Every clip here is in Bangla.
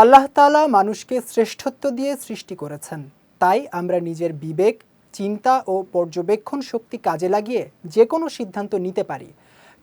আল্লাহ তাআলা মানুষকে শ্রেষ্ঠত্ব দিয়ে সৃষ্টি করেছেন। তাই আমরা নিজের বিবেক, চিন্তা ও পর্যবেক্ষণ শক্তি কাজে লাগিয়ে যে কোনো সিদ্ধান্ত নিতে পারি।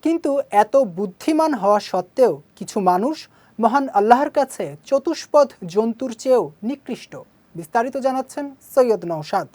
কিন্তু এত বুদ্ধিমান হওয়া সত্ত্বেও কিছু মানুষ মহান আল্লাহর কাছে চতুষ্পদ জন্তুর চেয়েও নিকৃষ্ট। বিস্তারিত জানাচ্ছেন সৈয়দ নৌসাদ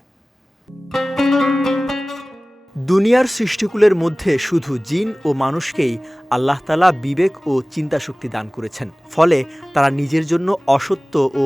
দুনিয়ার সৃষ্টিকুলের মধ্যে শুধু জিন ও মানুষকেই আল্লাহ তালা বিবেক ও চিন্তাশক্তি দান করেছেন। ফলে তারা নিজের জন্য অসত্য ও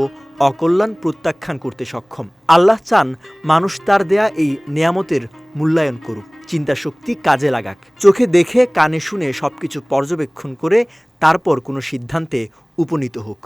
অকল্যাণ প্রত্যাখ্যান করতে সক্ষম। আল্লাহ চান মানুষ তার দেয়া এই নেয়ামতের মূল্যায়ন করুক, চিন্তাশক্তি কাজে লাগাক। চোখে দেখে, কানে শুনে সবকিছু পর্যবেক্ষণ করে তারপর কোনো সিদ্ধান্তে উপনীত হোক।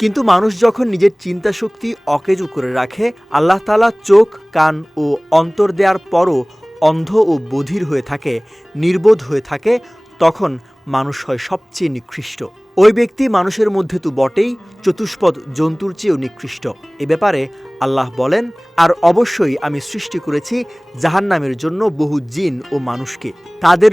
কিন্তু মানুষ যখন নিজের চিন্তা শক্তি অকেজু করে রাখে, আল্লাহ তালা চোখ, কান ও অন্তর দেওয়ার পরও অন্ধ ও বধির হয়ে থাকে, নির্বোধ হয়ে থাকে, তখন মানুষ হয় সবচেয়ে নিকৃষ্ট। ওই ব্যক্তি মানুষের মধ্যে তো বটেই, চতুষ্পদ জন্তুর চেয়েও নিকৃষ্ট। এ ব্যাপারে আল্লাহ বলেন, আর অবশ্যই আমি সৃষ্টি করেছি জাহান্নামের জন্য বহু জিন ও মানুষকে। তাদের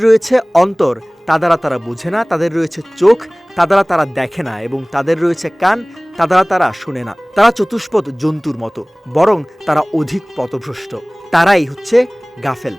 রয়েছে অন্তর তা দ্বারা তারা বোঝে না, তাদের রয়েছে চোখ তা দ্বারা তারা দেখে না এবং তাদের রয়েছে কান তা দ্বারা তারা শোনে না। তারা চতুষ্পদ জন্তুর মতো, বরং তারা অধিক পথভ্রষ্ট। তারাই হচ্ছে গাফেল।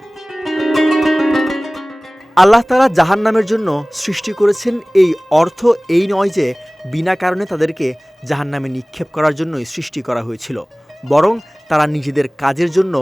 আল্লাহ তারা জাহান নামের জন্য সৃষ্টি করেছেন এই অর্থ, এই নয় যে বিনা কারণে তাদেরকে জাহান নামে নিক্ষেপ করার জন্যই সৃষ্টি করা হয়েছিল। বরং তারা নিজেদের কাজের জন্য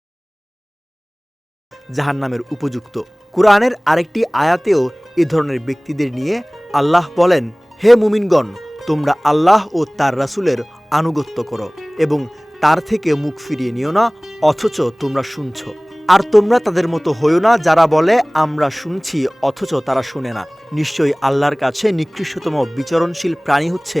জাহান্নামের উপযুক্ত। কোরআনের আরেকটি আয়াতেও এ ধরনের ব্যক্তিদের নিয়ে আল্লাহ বলেন, হে মুমিনগণ, তোমরা আল্লাহ ও তার রাসূলের আনুগত্য করো এবং তার থেকে মুখ ফিরিয়ে নিও না, অথচ তোমরা শুনছ। আর তোমরা তাদের মতো হইও না যারা বলে, আমরা শুনছি, অথচ তারা শুনে না। নিশ্চয়ই আল্লাহর কাছে নিকৃষ্টতম বিচরণশীল প্রাণী হচ্ছে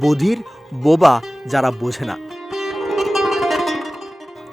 বধির, বোবা যারা বোঝে না।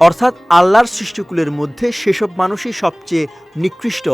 অর্থাৎ আল্লাহর সৃষ্টিকুলের মধ্যে সেসব মানুষই সবচেয়ে নিকৃষ্ট,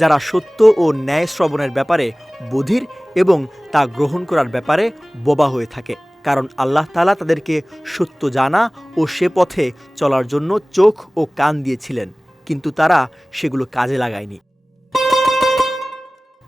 যারা সত্য ও ন্যায় শ্রবণের ব্যাপারে বধির এবং তা গ্রহণ করার ব্যাপারে বোবা হয়ে থাকে। কারণ আল্লাহ তালা তাদেরকে সত্য জানা ও সে পথে চলার জন্য চোখ ও কান দিয়েছিলেন, কিন্তু তারা সেগুলো কাজে লাগায়নি।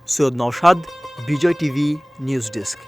Syed Naushad, Bijoy TV, news desk.